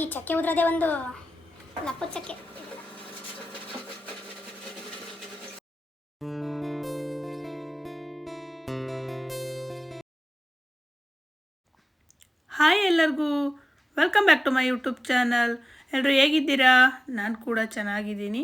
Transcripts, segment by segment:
ಈ ಚಕ್ಕೆ ಉದ್ರದೆ ಒಂದು ಲಪ್ಪು ಚಕ್ಕೆ. ಹಾಯ್ ಎಲ್ಲರಿಗೂ. Welcome back to my YouTube channel ಎಲ್ಲರೂ ಹೇಗಿದ್ದೀರಾ? ನಾನು ಕೂಡ ಚೆನ್ನಾಗಿದ್ದೀನಿ.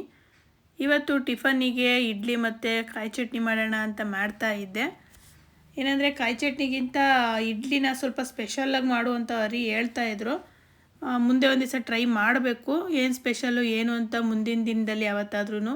ಇವತ್ತು ಟಿಫನ್ನಿಗೆ ಇಡ್ಲಿ ಮತ್ತು ಕಾಯಿ ಚಟ್ನಿ ಮಾಡೋಣ ಅಂತ ಮಾಡ್ತಾ ಇದ್ದೆ. ಏನಂದರೆ ಕಾಯಿ ಚಟ್ನಿಗಿಂತ ಇಡ್ಲಿನ ಸ್ವಲ್ಪ ಸ್ಪೆಷಲ್ಲಾಗಿ ಮಾಡುವಂಥ ಅರಿ ಹೇಳ್ತಾ ಇದ್ರು. ಆ, ಮುಂದೆ ಒಂದು ದಿವಸ ಟ್ರೈ ಮಾಡಬೇಕು. ಏನು ಸ್ಪೆಷಲು ಏನು ಅಂತ ಮುಂದಿನ ದಿನದಲ್ಲಿ ಯಾವತ್ತಾದ್ರೂ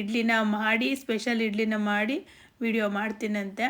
ಇಡ್ಲಿನ ಮಾಡಿ ಸ್ಪೆಷಲ್ ಇಡ್ಲಿನ ಮಾಡಿ ವಿಡಿಯೋ ಮಾಡ್ತೀನಂತೆ.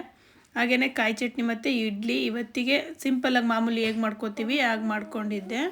ಹಾಗೆಯೇ ಕಾಯಿ ಚಟ್ನಿ ಮತ್ತು ಇಡ್ಲಿ ಇವತ್ತಿಗೆ ಸಿಂಪಲ್ಲಾಗಿ ಮಾಮೂಲಿ ಹೇಗೆ ಮಾಡ್ಕೋತೀವಿ, ಹಾಗೆ ಮಾಡ್ಕೊಂಡಿದ್ದೆ.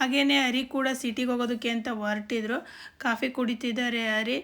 ಹಾಗೆಯೇ ಹರಿ ಕೂಡ ಸಿಟಿಗೆ ಹೋಗೋದಕ್ಕೆ ಅಂತ ಹೊರಟಿದ್ರು. ಕಾಫಿ ಕುಡಿತಿದ್ದಾರೆ ಹರಿ.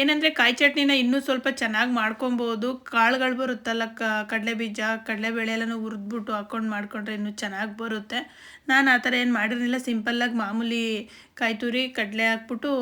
ಏನಂದರೆ ಕಾಯಿ ಚಟ್ನಿನ ಇನ್ನೂ ಸ್ವಲ್ಪ ಚೆನ್ನಾಗಿ ಮಾಡ್ಕೊಬೋದು. ಕಾಳುಗಳು ಬರುತ್ತಲ್ಲ ಕ, ಕಡಲೆ ಬೀಜ ಕಡಲೆಬೇಳೆ ಎಲ್ಲನೂ ಹುರಿದ್ಬಿಟ್ಟು ಹಾಕ್ಕೊಂಡು ಮಾಡ್ಕೊಂಡ್ರೆ ಇನ್ನೂ ಚೆನ್ನಾಗಿ ಬರುತ್ತೆ. ನಾನು ಆ ಥರ ಏನು ಮಾಡಿರಲಿಲ್ಲ. ಸಿಂಪಲ್ಲಾಗಿ ಮಾಮೂಲಿ ಕಾಯಿ ತುರಿ, ಕಡಲೆ ಹಾಕ್ಬಿಟ್ಟು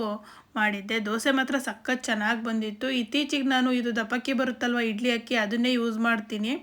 ಮಾಡಿದ್ದೆ. ದೋಸೆ ಮಾತ್ರ ಸಖತ್ ಚೆನ್ನಾಗಿ ಬಂದಿತ್ತು. ಇತ್ತೀಚೆಗೆ ನಾನು ಇದು ದಪ್ಪಕ್ಕಿ ಬರುತ್ತಲ್ವ, ಇಡ್ಲಿ ಅಕ್ಕಿ, ಅದನ್ನೇ ಯೂಸ್ ಮಾಡ್ತೀನಿ.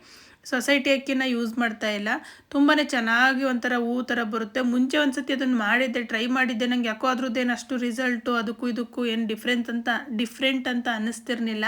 ಸೊಸೈಟಿ ಅಕ್ಕಿನ ಯೂಸ್ ಮಾಡ್ತಾ ಇಲ್ಲ. ತುಂಬಾ ಚೆನ್ನಾಗಿ ಒಂಥರ ಹೂ ಥರ ಬರುತ್ತೆ. ಮುಂಚೆ ಒಂದ್ಸತಿ ಅದನ್ನು ಮಾಡಿದ್ದೆ ಟ್ರೈ ಮಾಡಿದ್ದೆ. ನಂಗೆ ಯಾಕೋ ಅದ್ರದ್ದೇನು ಅಷ್ಟು ರಿಸಲ್ಟು ಅದಕ್ಕೂ ಇದಕ್ಕೂ ಏನು ಡಿಫ್ರೆನ್ಸ್ ಅಂತ ಡಿಫ್ರೆಂಟ್ ಅಂತ ಅನ್ನಿಸ್ತಿರ್ಲಿಲ್ಲ.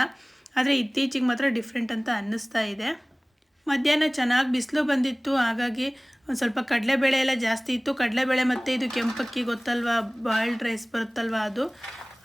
ಆದರೆ ಇತ್ತೀಚೆಗೆ ಮಾತ್ರ ಡಿಫ್ರೆಂಟ್ ಅಂತ ಅನ್ನಿಸ್ತಾ ಇದೆ. ಮಧ್ಯಾಹ್ನ ಚೆನ್ನಾಗಿ ಬಿಸಿಲು ಬಂದಿತ್ತು. ಹಾಗಾಗಿ ಒಂದು ಸ್ವಲ್ಪ ಕಡಲೆಬೇಳೆ ಎಲ್ಲ ಜಾಸ್ತಿ ಇತ್ತು. ಕಡಲೆಬೇಳೆ ಮತ್ತು ಇದು ಕೆಂಪಕ್ಕಿ ಗೊತ್ತಲ್ವಾ? ಬಾಯ್ಲ್ಡ್ ರೈಸ್ ಬರುತ್ತಲ್ವ ಅದು?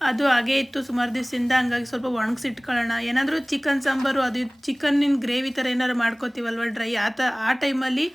ಅದು ಹಾಗೇ ಇತ್ತು ಸುಮಾರು ದಿವಸದಿಂದ, ಹಂಗಾಗಿ ಸ್ವಲ್ಪ ಒಣಗಿಸಿಟ್ಕೊಳ್ಳೋಣ. ಏನಾದರೂ ಚಿಕನ್ ಸಾಂಬಾರು, ಅದು ಚಿಕನ್ನಿನ ಗ್ರೇವಿ ಥರ ಏನಾದ್ರು ಮಾಡ್ಕೋತೀವಲ್ವ ಡ್ರೈ? ಆ ತ, ಆ ಟೈಮಲ್ಲಿ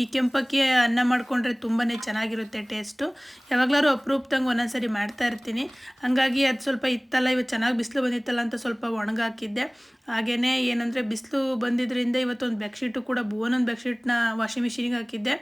ಈ ಕೆಂಪಕ್ಕಿ ಅನ್ನ ಮಾಡಿಕೊಂಡ್ರೆ ತುಂಬಾ ಚೆನ್ನಾಗಿರುತ್ತೆ ಟೇಸ್ಟು. ಯಾವಾಗಲಾದ್ರು ಅಪ್ರೂಪ್ದಂಗೆ ಒಂದೊಂದ್ಸರಿ ಮಾಡ್ತಾ ಇರ್ತೀನಿ. ಹಂಗಾಗಿ ಅದು ಸ್ವಲ್ಪ ಇತ್ತಲ್ಲ ಇವತ್ತು ಚೆನ್ನಾಗಿ ಬಿಸಿಲು ಬಂದಿತ್ತಲ್ಲ ಅಂತ ಸ್ವಲ್ಪ ಒಣಗಾಕಿದ್ದೆ. ಹಾಗೆಯೇ ಏನಂದರೆ ಬಿಸಿಲು ಬಂದಿದ್ದರಿಂದ ಇವತ್ತೊಂದು ಬೆಡ್ಶೀಟು ಕೂಡ ಭುವನೊಂದು ಬೆಡ್ಶೀಟ್ನ ವಾಷಿಂಗ್ ಮಿಷಿನಿಗೆ ಹಾಕಿದ್ದೆ.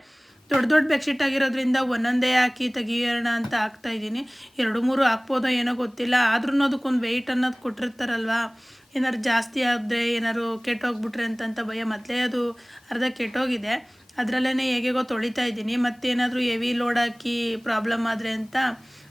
ದೊಡ್ಡ ದೊಡ್ಡ ಬೆಡ್ಶೀಟ್ ಆಗಿರೋದ್ರಿಂದ ಒಂದೊಂದೇ ಹಾಕಿ ತೆಗಿಯೋಣ ಅಂತ ಹಾಕ್ತಾ ಇದ್ದೀನಿ. ಎರಡು ಮೂರು ಹಾಕ್ಬೋದೋ ಏನೋ ಗೊತ್ತಿಲ್ಲ. ಆದ್ರೂ ಅದಕ್ಕೊಂದು ವೆಯ್ಟ್ ಅನ್ನೋದು ಕೊಟ್ಟಿರ್ತಾರಲ್ವ? ಏನಾದ್ರು ಜಾಸ್ತಿ ಆದರೆ ಏನಾದ್ರು ಕೆಟ್ಟೋಗ್ಬಿಟ್ರೆ ಅಂತಂತ ಭಯ. ಮೊದಲೇ ಅದು ಅರ್ಧ ಕೆಟ್ಟೋಗಿದೆ. ಅದರಲ್ಲೇ ಹೇಗೆಗೋ ತೊಳಿತಾ ಇದ್ದೀನಿ. ಮತ್ತೇನಾದರೂ ಹೆವಿ ಲೋಡ್ ಹಾಕಿ ಪ್ರಾಬ್ಲಮ್ ಆದರೆ ಅಂತ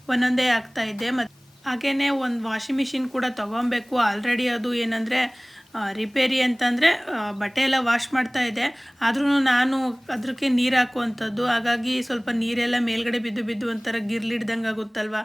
ಒಂದೊಂದೇ ಹಾಕ್ತಾ ಇದ್ದೆ. ಮತ್ತು ಹಾಗೆಯೇ ಒಂದು ವಾಷಿಂಗ್ ಮಿಷಿನ್ ಕೂಡ ತೊಗೊಬೇಕು. ಆಲ್ರೆಡಿ ಅದು ಏನಂದರೆ ರಿಪೇರಿ ಅಂತಂದರೆ ಬಟ್ಟೆ ಎಲ್ಲ ವಾಶ್ ಮಾಡ್ತಾ ಇದೆ. ಆದ್ರೂ ನಾನು ಅದಕ್ಕೆ ನೀರು ಹಾಕುವಂಥದ್ದು. ಹಾಗಾಗಿ ಸ್ವಲ್ಪ ನೀರೆಲ್ಲ ಮೇಲ್ಗಡೆ ಬಿದ್ದು ಬಿದ್ದು ಒಂಥರ ಗಿರ್ಲಿಡ್ದಂಗೆ ಆಗುತ್ತಲ್ವ?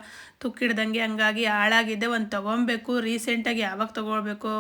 ತುಕ್ಕಿಡ್ದಂಗೆ ಹಂಗಾಗಿ ಹಾಳಾಗಿದೆ. ಒಂದು ತೊಗೊಬೇಕು ರೀಸೆಂಟಾಗಿ ಯಾವಾಗ ತೊಗೊಳ್ಬೇಕು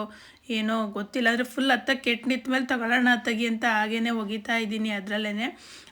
ಏನೋ ಗೊತ್ತಿಲ್ಲ. ಅಂದರೆ ಫುಲ್ ಹತ್ತ ಕೆಟ್ಟ ನಿಂತ ಮೇಲೆ ತಗೊಳ್ಳೋಣ ತೆಗಿ ಅಂತ ಹಾಗೇ ಒಗಿತಾ ಇದ್ದೀನಿ ಅದರಲ್ಲೇ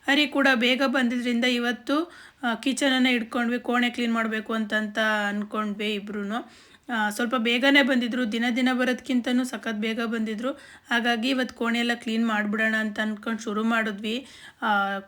ಹರಿ ಕೂಡ ಬೇಗ ಬಂದಿದ್ದರಿಂದ ಇವತ್ತು ಕಿಚನನ್ನು ಇಟ್ಕೊಂಡ್ವಿ. ಕೋಣೆ ಕ್ಲೀನ್ ಮಾಡಬೇಕು ಅಂತಂತ ಅಂದ್ಕೊಂಡ್ವಿ ಇಬ್ರು ಸ್ವಲ್ಪ ಬೇಗನೆ ಬಂದಿದ್ರು. ದಿನ ದಿನ ಬರೋದಕ್ಕಿಂತನೂ ಸಖತ್ ಬೇಗ ಬಂದಿದ್ರು. ಹಾಗಾಗಿ ಇವತ್ತು ಕೋಣೆ ಎಲ್ಲ ಕ್ಲೀನ್ ಮಾಡಿಬಿಡೋಣ ಅಂತ ಅಂದ್ಕೊಂಡು ಶುರು ಮಾಡಿದ್ವಿ.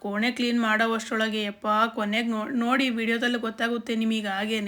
ಕೋಣೆ ಕ್ಲೀನ್ ಮಾಡೋ ಅಷ್ಟರೊಳಗೆ ಯಪ್ಪ, ಕೊನೆಗೆ ನೋಡಿ ವಿಡಿಯೋದಲ್ಲಿ ಗೊತ್ತಾಗುತ್ತೆ ನಿಮಗೆ ಹಾಗೇ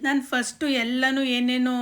ನಾನು ಫಸ್ಟು ಎಲ್ಲನೂ ಏನೇನು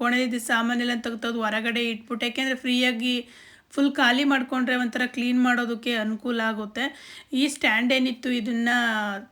ಕೋಣೆಲಿದ್ದ ಸಾಮಾನೆಲ್ಲ ತೆಗ್ದು ಹೊರಗಡೆ ಇಟ್ಬಿಟ್ಟು, ಯಾಕೆಂದರೆ ಫ್ರೀಯಾಗಿ ಫುಲ್ ಖಾಲಿ ಮಾಡಿಕೊಂಡ್ರೆ ಒಂಥರ ಕ್ಲೀನ್ ಮಾಡೋದಕ್ಕೆ ಅನುಕೂಲ ಆಗುತ್ತೆ. ಈ ಸ್ಟ್ಯಾಂಡ್ ಏನಿತ್ತು ಇದನ್ನು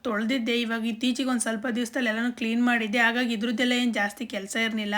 ತೊಳೆದಿದ್ದೆ. ಇವಾಗ ಇತ್ತೀಚೆಗೆ ಒಂದು ಸ್ವಲ್ಪ ದಿವಸದಲ್ಲಿ ಎಲ್ಲನೂ ಕ್ಲೀನ್ ಮಾಡಿದ್ದೆ. ಹಾಗಾಗಿ ಇದ್ರದ್ದೆಲ್ಲ ಏನು ಜಾಸ್ತಿ ಕೆಲಸ ಇರಲಿಲ್ಲ.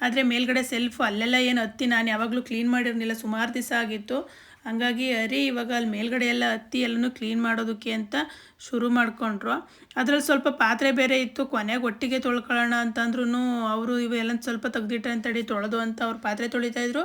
ಆದರೆ ಮೇಲ್ಗಡೆ ಸೆಲ್ಫ್ ಅಲ್ಲೆಲ್ಲ ಏನು ಹತ್ತಿ ನಾನು ಯಾವಾಗಲೂ ಕ್ಲೀನ್ ಮಾಡಿರಲಿಲ್ಲ. ಸುಮಾರು ದಿವಸ ಆಗಿತ್ತು. ಹಂಗಾಗಿ ಅರಿ ಇವಾಗ ಅಲ್ಲಿ ಮೇಲ್ಗಡೆ ಎಲ್ಲ ಹತ್ತಿ ಎಲ್ಲನೂ ಕ್ಲೀನ್ ಮಾಡೋದಕ್ಕೆ ಅಂತ ಶುರು ಮಾಡಿಕೊಂಡ್ರು. ಅದರಲ್ಲಿ ಸ್ವಲ್ಪ ಪಾತ್ರೆ ಬೇರೆ ಇತ್ತು, ಕೊನೆಗೆ ಒಟ್ಟಿಗೆ ತೊಳ್ಕೊಳ್ಳೋಣ ಅಂತಂದ್ರೂ ಅವರು ಇವೆಲ್ಲ ಸ್ವಲ್ಪ ತೆಗ್ದಿಟ್ಟೆ ಅಂತೇಳಿ ತೊಳೆದು ಅಂತ ಅವ್ರು ಪಾತ್ರೆ ತೊಳಿತಾಯಿದ್ರು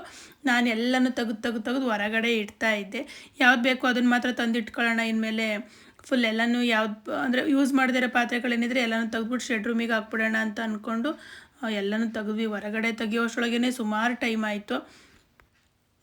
ನಾನು ಎಲ್ಲನೂ ತೆಗೆದು ತೆಗೆದು ತೆಗೆದು ಹೊರಗಡೆ ಇಡ್ತಾ ಇದ್ದೆ. ಯಾವ್ದು ಬೇಕೋ ಅದನ್ನು ಮಾತ್ರ ತಂದಿಟ್ಕೊಳ್ಳೋಣ ಇನ್ಮೇಲೆ ಫುಲ್ ಎಲ್ಲನೂ ಯಾವ್ದು ಅಂದರೆ ಯೂಸ್ ಮಾಡದಿರೋ ಪಾತ್ರೆಗಳೇನಿದ್ರೆ ಎಲ್ಲನೂ ತೆಗ್ದ್ಬಿಟ್ಟು ಶೆಡ್ ರೂಮಿಗೆ ಹಾಕ್ಬಿಡೋಣ ಅಂತ ಅಂದ್ಕೊಂಡು ಎಲ್ಲನೂ ತೆಗೆದ್ವಿ. ಹೊರಗಡೆ ತೆಗಿಯೋಷ್ಟರೊಳಗೇ ಸುಮಾರು ಟೈಮ್ ಆಯಿತು.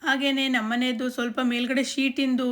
ಹಾಗೆಯೇ ನಮ್ಮನೇದು ಸ್ವಲ್ಪ ಮೇಲ್ಗಡೆ ಶೀಟಿಂದು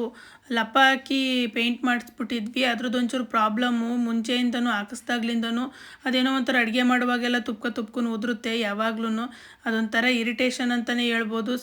ಲಪ್ಪ ಹಾಕಿ ಪೇಂಟ್ ಮಾಡಿಸ್ಬಿಟ್ಟಿದ್ವಿ. ಅದ್ರದ್ದು ಒಂಚೂರು ಪ್ರಾಬ್ಲಮ್ಮು ಮುಂಚೆಯಿಂದನೂ ಹಾಕಿಸ್ದಾಗ್ಲಿಂದನೂ ಅದೇನೋ ಒಂಥರ ಅಡುಗೆ ಮಾಡುವಾಗೆಲ್ಲ ತುಪ್ಕ ತುಪ್ಕೊಂಡು ಉದುರುತ್ತೆ ಯಾವಾಗ್ಲೂ ಅದೊಂಥರ ಇರಿಟೇಷನ್ ಅಂತಲೇ ಹೇಳ್ಬೋದು.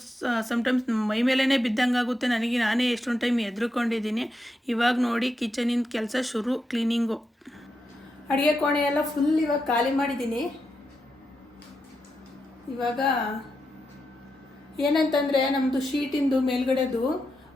ಸಮ್ಟೈಮ್ಸ್ ಮೈ ಮೇಲೇ ಬಿದ್ದಂಗೆ ಆಗುತ್ತೆ ನನಗೆ ನಾನೇ ಎಷ್ಟೊಂದು ಟೈಮ್ ಎದ್ರುಕೊಂಡಿದ್ದೀನಿ. ಇವಾಗ ನೋಡಿ ಕಿಚನಿಂದ ಕೆಲಸ ಶುರು, ಕ್ಲೀನಿಂಗು. ಅಡುಗೆ ಕೋಣೆ ಎಲ್ಲ ಫುಲ್ ಇವಾಗ ಖಾಲಿ ಮಾಡಿದ್ದೀನಿ. ಇವಾಗ ಏನಂತಂದರೆ ನಮ್ಮದು ಶೀಟಿಂದು ಮೇಲ್ಗಡೆದು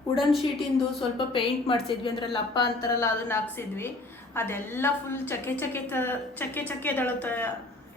ವುಡನ್ ಶೀಟಿಂದು ಸ್ವಲ್ಪ ಪೇಂಟ್ ಮಾಡಿಸಿದ್ವಿ. ಅಂದರೆ ಲಪ್ಪ ಅಂತಾರಲ್ಲ, ಅದನ್ನ ಹಾಕ್ಸಿದ್ವಿ. ಅದೆಲ್ಲ ಫುಲ್ ಚಕ್ಕೆ ಚಕ್ಕೆ ತ, ಚಕ್ಕೆ ಚಕ್ಕೆ ಎದಳುತ್ತ,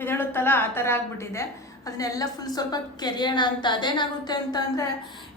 ಎದಳುತ್ತಲ್ಲ, ಆ ಥರ ಆಗ್ಬಿಟ್ಟಿದೆ. ಅದನ್ನೆಲ್ಲ ಫುಲ್ ಸ್ವಲ್ಪ ಕೆರೆಯೋಣ ಅಂತ ಅದೇನಾಗುತ್ತೆ ಅಂತ ಅಂದರೆ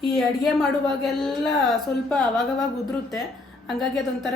ಈ ಅಡುಗೆ ಮಾಡುವಾಗೆಲ್ಲ ಸ್ವಲ್ಪ ಅವಾಗವಾಗ ಉದುರುತ್ತೆ. ಹಂಗಾಗಿ ಅದೊಂಥರ,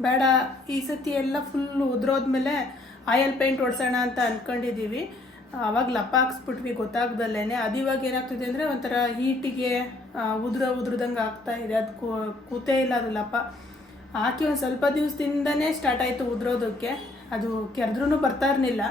ಬೇಡ. ಈ ಸತಿ ಎಲ್ಲ ಫುಲ್ ಉದ್ರೋದ್ಮೇಲೆ ಆಯಲ್ ಪೇಂಟ್ ಹೊಡ್ಸೋಣ ಅಂತ ಅಂದ್ಕೊಂಡಿದ್ದೀವಿ ಅವಾಗ ಲಪ್ಪ ಹಾಕ್ಸ್ಬಿಟ್ವಿ ಗೊತ್ತಾಗ್ದಲ್ಲೇ ಅದು ಇವಾಗ ಏನಾಗ್ತಿದೆ ಅಂದರೆ ಒಂಥರ ಹೀಟಿಗೆ ಉದ್ರ ಉದ್ರದಂಗೆ ಆಗ್ತಾ ಇದೆ. ಅದು ಕೂತೇ ಇಲ್ಲ ಅದು ಲಪ್ಪ. ಹಾಕಿ ಒಂದು ಸ್ವಲ್ಪ ದಿವಸದಿಂದನೇ ಸ್ಟಾರ್ಟ್ ಆಯಿತು ಉದುರೋದಕ್ಕೆ. ಅದು ಕೆರೆದ್ರೂ ಬರ್ತಾ ಇರಲಿಲ್ಲ.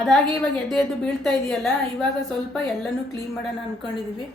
ಅದಾಗೆ ಇವಾಗ ಎದ್ದು ಎದ್ದು ಬೀಳ್ತಾ ಇದೆಯಲ್ಲ, ಇವಾಗ ಸ್ವಲ್ಪ ಎಲ್ಲನೂ ಕ್ಲೀನ್ ಮಾಡೋಣ ಅಂದ್ಕೊಂಡಿದ್ದೀವಿ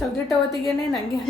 ತೆಗ್ದಿಟ್ಟ ಹೊತ್ತಿಗೆ ನನಗೇ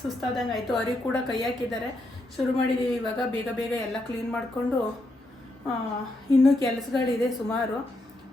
ಸುಸ್ತಾದಂಗೆ ಆಯಿತು. ಅವ್ರಿಗೆ ಕೂಡ ಕೈ ಹಾಕಿದ್ದಾರೆ. ಶುರು ಮಾಡಿದ್ದೀವಿ ಇವಾಗ. ಬೇಗ ಬೇಗ ಎಲ್ಲ ಕ್ಲೀನ್ ಮಾಡಿಕೊಂಡು ಇನ್ನೂ ಕೆಲಸಗಳಿದೆ ಸುಮಾರು.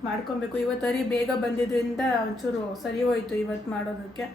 ಮಾಡ್ಕೊಬೇಕು. ಇವತ್ತು ಅರಿ ಬೇಗ ಬಂದಿದ್ದರಿಂದ ಒಂಚೂರು ಸರಿ ಹೋಯಿತು ಇವತ್ತು ಮಾಡೋದಕ್ಕೆ.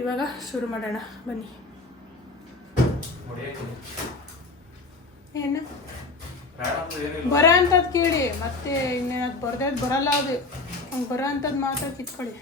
ಇವಾಗ ಶುರು ಮಾಡೋಣ. ಬನ್ನಿ. ಏನು? ಬರೋ ಅಂಥದ್ದು ಕೇಳಿ. ಮತ್ತೆ ಇನ್ನೇನದು ಬರ್ದೇ ಬರಲ್ಲ ಅದು. ಹಂಗೆ ಬರೋ ಅಂಥದ್ದು ಮಾತ್ರ ಕಿತ್ಕೊಳ್ಳಿ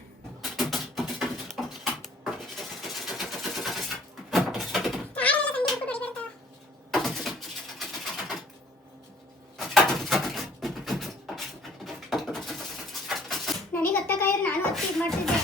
ನನಗೆ ಹತ್ತಕ್ಕಾಯ್ರೆ ನಾನು ಹತ್ತಿ ಇದು ಮಾಡ್ತಿದ್ದೆ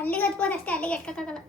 ಅಲ್ಲಿಗೆ ಹತ್ಬೋದು ಅಷ್ಟೇ ಅಲ್ಲಿಗೆ ಎಟ್ಕೋಕ್ಕಾಗಲ್ಲ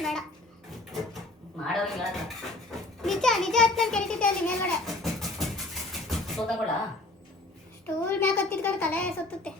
ಬೇಡ ಮಾಡೋರಿಗೆ ಹೇಳಕ್ಕ ನಿಜ ನಿಜ ಹತ್ತು ನಾನು ಕೆರಿತಿದ್ದೆ ಅಲ್ಲಿ ಮೇಲ್ಗಡೆ ಸೋತ ಕೂಡ ಸ್ಟೂಲ್ ಮ್ಯಾಗ ಹತ್ತಿದ್ಕೊಂಡು ತಲೆ ಸುತ್ತುತ್ತೆ.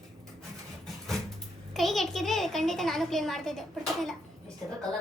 ಕೈಗೆ ಎಟ್ಕಿದ್ರೆ ಖಂಡಿತ ನಾನು ಕ್ಲೀನ್ ಮಾಡ್ತಿದ್ದೆ. ಬಿಡ್ತಿರ್ಲಿಲ್ಲ. ಇಷ್ಟೆಲ್ಲ ಕಲ್ಲ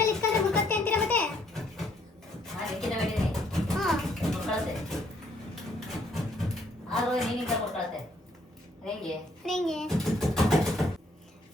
ಮೇಲೆ ಇಟ್ಕೊಂಡ್ರೆ ಮುಖತ್ತೆ ಅಂತೀರ ಮತ್ತೆ? ನಾನು ಇಕ್ಕಿನ ಬೇಡಿನಿ ಹಾಂ. ಕೊಟ್ಕೊಳತ್ತೆ ಆದ್ರೂ ನೀನಿಂದ ಕೊಟ್ಕೊಳತ್ತೆ ಹೆಂಗೆ ಹೆಂಗೆ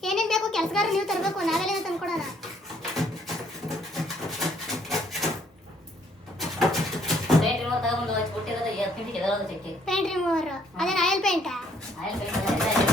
ಏನೇನು ಬೇಕು ಕೆಲಸಗಾರ ನೀವು ತರಬೇಕು ನಾವೆಲ್ಲ ತಂದ್ಕೊಡೋಣ ಪೇಂಟ್ ರಿಮೋಟ್ ತಗೊಂಡು ಹಚ್ಚಿ ಕೊಟ್ಟಿರೋದು ಎದರೋದು ಚೆಕ್ಕಿ ಪೇಂಟ್ ರಿಮೂವರ್. ಅದೇನು ಆಯಿಲ್ ಪೇಂಟಾ? ಆಯಿಲ್ ಪೇಂಟ್ ಎಲ್ಲ ಇದೆ.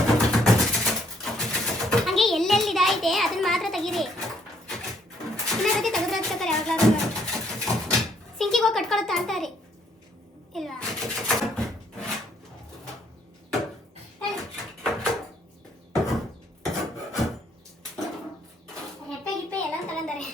ಹಂಗೆ ಎಲ್ಲೆಲ್ಲಿ ಇದಾಯ್ತೆ ಅದನ್ನ ಮಾತ್ರ ತೆಗೀರಿ. ಇನ್ನೊಂದು ಸತಿ ತೆಗೆದ್ರೆ ಯಾವಾಗಲಾದ್ರೂ ಸಿಂಕಿಗೆ ಹೋಗಿ ಕಟ್ಕೊಳುತ್ತಾ ಅಂತಾರೆ ಇಲ್ವಾ ಹೇಳಿ. ಹೆಪ್ಪೆ ಗಿಪ್ಪೆ ಎಲ್ಲ ತಗೊಂಡಾರೆ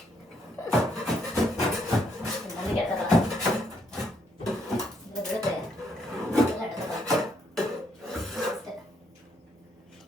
ನಮಗೆ ಎತ್ತಲ್ಲ ಇದು ಬೀಳುತ್ತೆ ಎಲ್ಲ ಎತ್ತಲ್ಲ ಅಷ್ಟೇ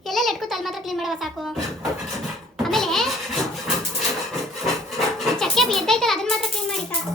ಎಲ್ಲೆಲ್ಲಿ ಇಟ್ಕೊತ ಅಲ್ಲಿ ಮಾತ್ರ ಕ್ಲೀನ್ ಮಾಡುವ ಸಾಕು ಆಮೇಲೆ ಚಕ್ಕೆ ಎದ್ದೈತಲ್ಲ ಅದನ್ನ ಮಾತ್ರ ಕ್ಲೀನ್ ಮಾಡಿ ಸಾಕು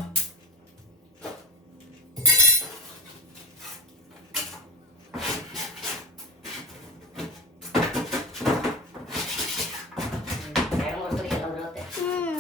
ಎರಡು ಮೂರು ಸರಿ ಎಲ್ಲ ಬೀಳುತ್ತೆ ಹ್ಮ್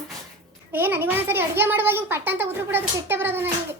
ಸರಿ ಅಡುಗೆ ಮಾಡುವಾಗ ಹಿಂಗೆ ಪಟ್ಟ ಅಂತ ಉದ್ರು ಬಿಡೋದು ಸಿಟ್ಟೆ ಬರೋದು ನನಗೆ.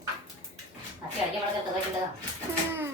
ಹಾಂ.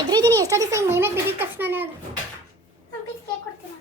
ಎದ್ರಿದ್ದೀನಿ ಎಷ್ಟೋ ದಿವಸ ಹಿಂಗೆ ಮೈಮೇಲೆ ಬಿದ್ದಿದ್ದ ತಕ್ಷಣನೇ ಅದು. ಕೇಕ್ ಕೊಡ್ತೀನಿ?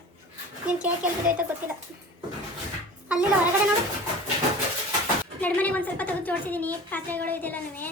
ನೀನು ಕೇಕ್ ಎಲ್ಲಿ ಬಿದ್ದೈತೋ ಗೊತ್ತಿಲ್ಲ. ಅಲ್ಲಿಲ್ಲ ಹೊರಗಡೆ ನೋಡು. ನಡುಮನೆಗೆ ಒಂದು ಸ್ವಲ್ಪ ತೆಗೆದು ಜೋಡಿಸಿದ್ದೀನಿ ಪಾತ್ರೆಗಳು ಇದೆಲ್ಲ ಇದೆಲ್ಲನೂ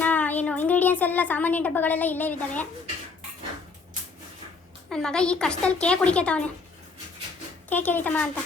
ನಾ ಏನು ಇಂಗ್ರೀಡಿಯೆಂಟ್ಸ್ ಎಲ್ಲ ಸಾಮಾನ್ಯ ಡಬ್ಬಗಳೆಲ್ಲ ಇಲ್ಲೇ ಇದ್ದಾವೆ. ನನ್ನ ಮಗ ಈ ಕಷ್ಟದಲ್ಲಿ ಕೇಕ್ ಹುಡುಕೇತವನೆ. ಕೇಕ್ ಎರಿತಮ್ಮ ಅಂತ.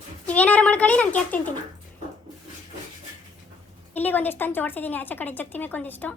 ನೀವೇನಾರು ಮಾಡ್ಕೊಳ್ಳಿ ನಾನು ಕೇಕ್ ತಿಂತೀನಿ. ಇಲ್ಲಿಗೆ ಒಂದಿಷ್ಟು ತಂದು ಜೋಡಿಸಿದ್ದೀನಿ ಆಚೆ ಕಡೆ ಜಗ್ತಿ ಮೇಲೆ ಒಂದಿಷ್ಟು.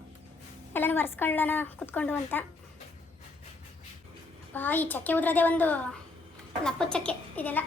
ಎಲ್ಲನೂ ಒರೆಸ್ಕೊಳ್ಳೋಣ ಕುತ್ಕೊಂಡು ಅಂತ. ಬಾ ಈ ಚಕ್ಕೆ ಉದ್ರದೇ ಒಂದು ಲಪ್ಪು ಚಕ್ಕೆ ಇದೆಲ್ಲ.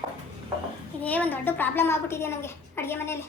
ಇದೇ ಒಂದು ದೊಡ್ಡ ಪ್ರಾಬ್ಲಮ್ ಆಗ್ಬಿಟ್ಟಿದೆ ನನಗೆ ಅಡುಗೆ ಮನೆಯಲ್ಲಿ.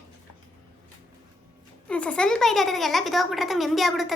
ಸ- ಸ್ವಲ್ಪ ಇದೆ ಎಲ್ಲ ಬಿದ್ದೋಗ್ಬಿಟ್ರೆ ನೆಮ್ಮದಿ ಆಗ್ಬಿಡುತ್ತೆ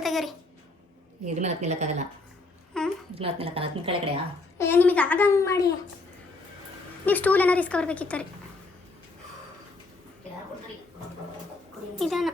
ಇದ್ರ ಮೇಲೆ ನಿಲ್ಲಕ್ಕಾಗಲ್ಲ ಹ್ಞೂ ಕಡೆ ಕಡೆಯಾ? ಏ ನಿಮಗೆ ಆಗಂಗೆ ಮಾಡಿ. ನೀವು ಸ್ಟೂಲ್ ಏನಾರು ಇಸ್ಕೊಬರ್ಬೇಕಿತ್ತು ರೀ. ನಿಧಾನ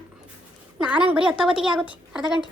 ನಾನು ಹಂಗೆ ಬರೀ ಹತ್ತೊತ್ತಿಗೆ ಆಗುತ್ತೆ ಅರ್ಧ ಗಂಟೆ.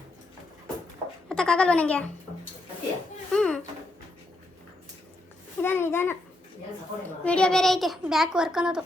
ಹತ್ತಕ್ಕಾಗಲ್ವ ನನಗೆ ಹ್ಞೂ ನಿಧಾನ ನಿಧಾನ ವಿಡಿಯೋ ಬೇರೆ ಐತೆ ಬ್ಯಾಕ್ ವರ್ಕ್ ಅನ್ನೋದು.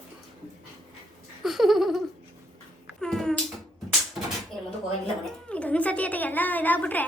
ಇದೊಂದು ಸತಿ ಅತ್ತಿಗೆ ಎಲ್ಲ ಇದಾಗ್ಬಿಟ್ರೆ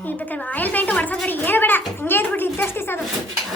ಈಗ ಬೇಕಾದ್ರೆ ಆಯಿಲ್ ಪೇಂಟ್ ಹೊಡ್ಸೋದ್ರಿ ಏನು ಬೇಡ ಹಂಗೆ ಇದ್ಬಿಟ್ಟು ಇದ್ದಷ್ಟು ದಿವಸ ಅದು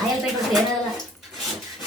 ಆಯಿಲ್ ಪೇಂಟ್ ಏನಿಲ್ಲ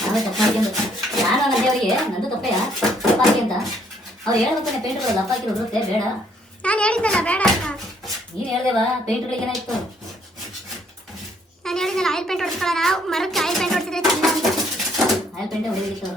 ನಾವೇ ತಪ್ಪು ಮಾಡ್ಕೊಂಡು ನಾನು ನನ್ನ ಅವರಿಗೆ ನಂದು ತಪ್ಪೆಯಾ? ತಪ್ಪಾಗಿ ಅಂತ ಅವ್ರು ಹೇಳ್ಬೇಕು ಪೇಂಟ್ ಲಪ್ಪ ಹಾಕಿ ಹೊಡ್ರುತ್ತೆ ಬೇಡ. ನಾನು ಹೇಳಿದ್ನಲ್ಲ ಬೇಡ ಅಂತ. ನೀನು ಹೇಳ್ದೇವ ಪೇಂಟ್ಗಳಿಗೆ ಏನಾಯ್ತು ನಾನು ಹೇಳಿದ್ನಲ್ಲ ಆಯಿಲ್ ಪೇಂಟ್ ಹೊಡ್ಸ್ಕೊಳ್ಳೋಣ. ಮರಕ್ಕೆ ಆಯಿಲ್ ಪೇಂಟ್ ಹೊಡ್ಸಿದ್ರೆ ಚೆನ್ನಾಗಿ ಆಯಿಲ್ ಪೇಂಟೇ ಹೊಡಿಬೇಕಿತ್ತು.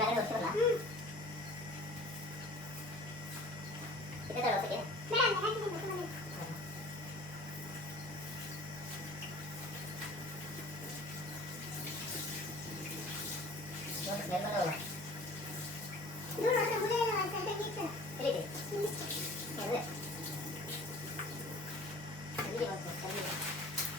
ಬೇರೆ ಗೊತ್ತಿರಲ್ಲ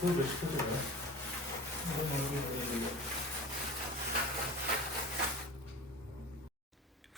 그걸 왜 시켜줘요?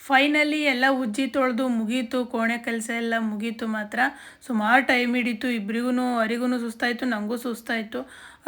ಫೈನಲಿ ಎಲ್ಲ ಉಜ್ಜಿ ತೊಳೆದು ಮುಗೀತು, ಕೋಣೆ ಕೆಲಸ ಎಲ್ಲ ಮುಗೀತು ಮಾತ್ರ. ಸುಮಾರು ಟೈಮ್ ಹಿಡೀತು ಇಬ್ರಿಗೂ ಅರಿಗೂ ಸುಸ್ತಾಯಿತು ನನಗೂ ಸುಸ್ತಾಯಿತು.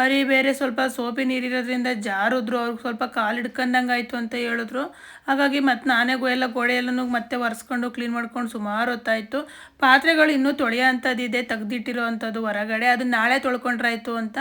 ಅರಿ, ಬೇರೆ ಸ್ವಲ್ಪ ಸೋಪಿ ನೀರಿರೋದ್ರಿಂದ ಜಾರಿದ್ರು, ಅವ್ರಿಗೆ ಸ್ವಲ್ಪ ಕಾಲು ಹಿಡ್ಕೊಂಡಂಗೆ ಆಯಿತು ಅಂತ ಹೇಳಿದ್ರು. ಹಾಗಾಗಿ ಮತ್ತೆ ನಾನೇ ಎಲ್ಲ ಗೋಡೆ ಮತ್ತೆ ಒರೆಸ್ಕೊಂಡು ಕ್ಲೀನ್ ಮಾಡ್ಕೊಂಡು ಸುಮಾರು ಹೊತ್ತಾಯಿತು. ಪಾತ್ರೆಗಳು ಇನ್ನೂ ತೊಳೆಯೋ ಅಂಥದ್ದಿದೆ ತೆಗ್ದಿಟ್ಟಿರೋ ಅಂಥದ್ದು ಹೊರಗಡೆ. ಅದು ನಾಳೆ ತೊಳ್ಕೊಂಡ್ರಾಯ್ತು ಅಂತ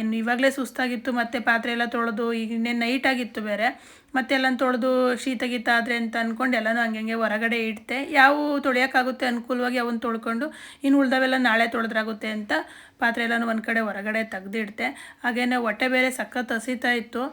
ಇನ್ನು ಇವಾಗಲೇ ಸುಸ್ತಾಗಿತ್ತು, ಮತ್ತೆ ಪಾತ್ರೆ ಎಲ್ಲ ತೊಳೆದು, ಈಗ ಇನ್ನೇನು ನೈಟ್ ಆಗಿತ್ತು ಬೇರೆ. ಮತ್ತೆಲ್ಲ ತೊಳೆದು ಶೀತ ಗೀತ ಆದರೆ ಅಂತ ಅಂದ್ಕೊಂಡು ಎಲ್ಲನೂ ಹಂಗೆ ಹೊರಗಡೆ ಇಡ್ತೆ. ಯಾವ ತೊಳೆಯೋಕ್ಕಾಗುತ್ತೆ ಅನುಕೂಲವಾಗಿ ಅವನ್ನ ತೊಳ್ಕೊಂಡು ಇನ್ನು ಉಳ್ದವೆಲ್ಲ ನಾಳೆ ತೊಳೆದ್ರಾಗುತ್ತೆ ಅಂತ ಪಾತ್ರೆ ಎಲ್ಲನೂ ಒಂದು ಕಡೆ ಹೊರಗಡೆ ತೆಗ್ದಿಡ್ತೆ. ಹಾಗೇನೆ ಹೊಟ್ಟೆ ಬೇರೆ ಸಖತ್ ಹಸಿತಾ ಇತ್ತು.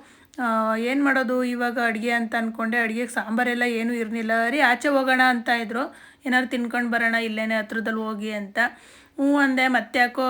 ಏನು ಮಾಡೋದು ಇವಾಗ ಅಡುಗೆ ಅಂತ ಅಂದ್ಕೊಂಡೆ ಅಡುಗೆಗೆ ಸಾಂಬಾರೆಲ್ಲ ಏನೂ ಇರಲಿಲ್ಲ ರೀ ಆಚೆ ಹೋಗೋಣ ಅಂತ ಇದ್ರು. ಏನಾದ್ರು ತಿನ್ಕೊಂಡು ಬರೋಣ, ಇಲ್ಲೇನೆ ಹತ್ರದಲ್ಲಿ ಹೋಗಿ ಅಂತ. ಹ್ಞೂ ಅಂದೆ, ಮತ್ತೆ ಯಾಕೋ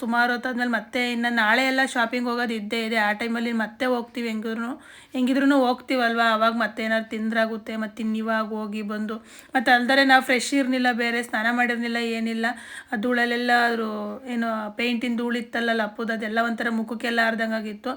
ಸುಮಾರು ಹೊತ್ತಾದ್ಮೇಲೆ ಮತ್ತೆ ಇನ್ನು ನಾಳೆ ಎಲ್ಲ ಶಾಪಿಂಗ್ ಹೋಗೋದು ಇದ್ದೇ ಇದೆ. ಆ ಟೈಮಲ್ಲಿ ಮತ್ತೆ ಹೋಗ್ತೀವಿ ಹೆಂಗಿದ್ರು ಹೆಂಗಿದ್ರು ಹೋಗ್ತೀವಲ್ವಾ? ಅವಾಗ ಮತ್ತೆ ಏನಾದ್ರು ತಿಂದ್ರಾಗುತ್ತೆ, ಮತ್ತು ತಿನ್ನಿವಾಗ ಹೋಗಿ ಬಂದು. ಮತ್ತು ಅಲ್ದರೆ ನಾವು ಫ್ರೆಶ್ ಇರಲಿಲ್ಲ, ಬೇರೆ ಸ್ನಾನ ಮಾಡಿರಲಿಲ್ಲ, ಏನಿಲ್ಲ. ಆ ಧೂಳಲ್ಲೆಲ್ಲ ಅದು ಏನು ಪೇಂಟಿನ ಧೂಳಿತ್ತಲ್ಲ, ಲಪ್ಪುದು ಅದೆಲ್ಲ ಒಂಥರ ಮುಖಕ್ಕೆಲ್ಲ ಆರ್ದಂಗಾಗಿತ್ತು.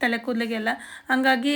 ತಲೆ ಕೂದಲಿಗೆಲ್ಲ. ಹಂಗಾಗಿ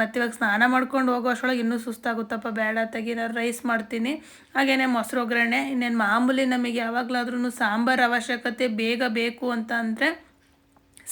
ಮತ್ತೆ ಇವಾಗ ಸ್ನಾನ ಮಾಡ್ಕೊಂಡು ಹೋಗೋ ಅಷ್ಟೊಳಗೆ ಇನ್ನೂ ಸುಸ್ತಾಗುತ್ತಪ್ಪ, ಬೇಡ ತೆಗಿ, ನಾನು ರೈಸ್ ಮಾಡ್ತೀನಿ. ಹಾಗೇನೆ ಮೊಸರು ಒಗ್ಗರಣೆ, ಇನ್ನೇನು ಮಾಮೂಲಿ ನಮಗೆ ಯಾವಾಗಲಾದ್ರೂ ಸಾಂಬಾರು ಅವಶ್ಯಕತೆ ಬೇಗ ಬೇಕು ಅಂತ ಅಂದರೆ,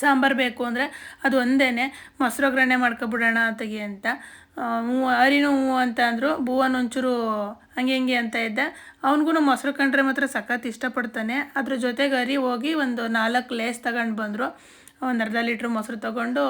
ಸಾಂಬಾರು ಬೇಕು ಅಂದರೆ ಅದು ಒಂದೇ ಮೊಸರು ಒಗ್ಗರಣೆ ಮಾಡ್ಕೊಬಿಡೋಣ ತೆಗಿ ಅಂತ. ಹೂ ಹರಿನೂ ಹ್ಞೂ ಅಂತ ಅಂದರು ಒಂಚೂರು ಹಂಗೆ ಹಿಂಗೆ ಅಂತ ಇದ್ದೆ. ಅವನಿಗೂ ಮೊಸರು ಕಂಡ್ರೆ ಮಾತ್ರ ಸಖತ್ ಇಷ್ಟಪಡ್ತಾನೆ. ಅದ್ರ ಜೊತೆಗೆ ಹರಿ ಹೋಗಿ ಒಂದು ನಾಲ್ಕು ಲೇಸ್ ತಗೊಂಡು ಬಂದರು. ಒಂದು ಅರ್ಧ ಲೀಟ್ರ್ ಮೊಸರು ತೊಗೊಂಡು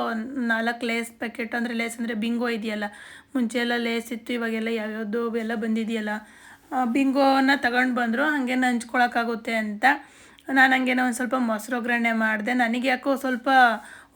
ನಾಲ್ಕು ಲೇಸ್ ಪ್ಯಾಕೆಟ್ ಅಂದರೆ ಲೇಸ್ ಅಂದರೆ ಬಿಂಗೋ ಇದೆಯಲ್ಲ, ಮುಂಚೆ ಎಲ್ಲ ಲೇಸ್ ಇತ್ತು, ಇವಾಗೆಲ್ಲ ಯಾವ್ಯಾವುದು ಎಲ್ಲ ಬಂದಿದೆಯಲ್ಲ ಬಿಂಗೋನ ತಗೊಂಡು ಬಂದರು, ಹಾಗೆ ನಂಚ್ಕೊಳಕ್ಕಾಗುತ್ತೆ ಅಂತ. ನಾನು ಹಂಗೇನೋ ಒಂದು ಸ್ವಲ್ಪ ಮೊಸರು ಒಗ್ಗರಣೆ ಮಾಡಿದೆ, ನನಗೆ ಯಾಕೋ ಸ್ವಲ್ಪ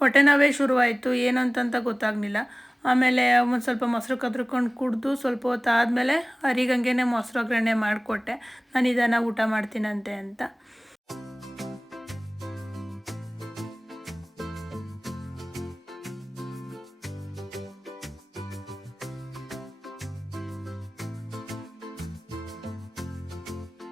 ಹೊಟ್ಟೆ ನೋವೇ ಶುರುವಾಯಿತು, ಏನು ಅಂತಂತ ಗೊತ್ತಾಗಲಿಲ್ಲ. ಆಮೇಲೆ ಒಂದು ಸ್ವಲ್ಪ ಮೊಸರು ಕದ್ರಕೊಂಡು ಕುಡಿದು ಸ್ವಲ್ಪ ಹೊತ್ತು ಆದಮೇಲೆ ಹಂಗೇನೆ ಮೊಸರು ಒಗ್ಗರಣೆ ಮಾಡಿಕೊಟ್ಟೆ. ನಾನು ಇದನ್ನು ಊಟ ಮಾಡ್ತೀನಂತೆ ಅಂತ.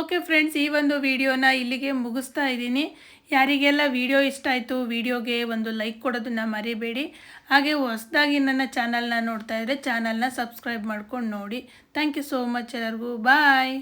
ಓಕೆ ಫ್ರೆಂಡ್ಸ್ ಈ ಒಂದು ವಿಡಿಯೋನ ಇಲ್ಲಿಗೆ ಮುಗಿಸ್ತಾ ಇದ್ದೀನಿ. ಯಾರಿಗೆಲ್ಲ ವಿಡಿಯೋ ಇಷ್ಟ ಆಯಿತು ವಿಡಿಯೋಗೆ ಒಂದು ಲೈಕ್ ಕೊಡೋದನ್ನ ಮರಿಬೇಡಿ. ಹಾಗೆ ಹೊಸದಾಗಿ ನನ್ನ ಚಾನಲ್ನ ನೋಡ್ತಾ ಇದ್ದರೆ ಚಾನಲ್ನ ಸಬ್ಸ್ಕ್ರೈಬ್ ಮಾಡ್ಕೊಂಡು ನೋಡಿ. ಥ್ಯಾಂಕ್ ಯು ಸೋ ಮಚ್ ಎಲ್ಲರಿಗೂ. ಬಾಯ್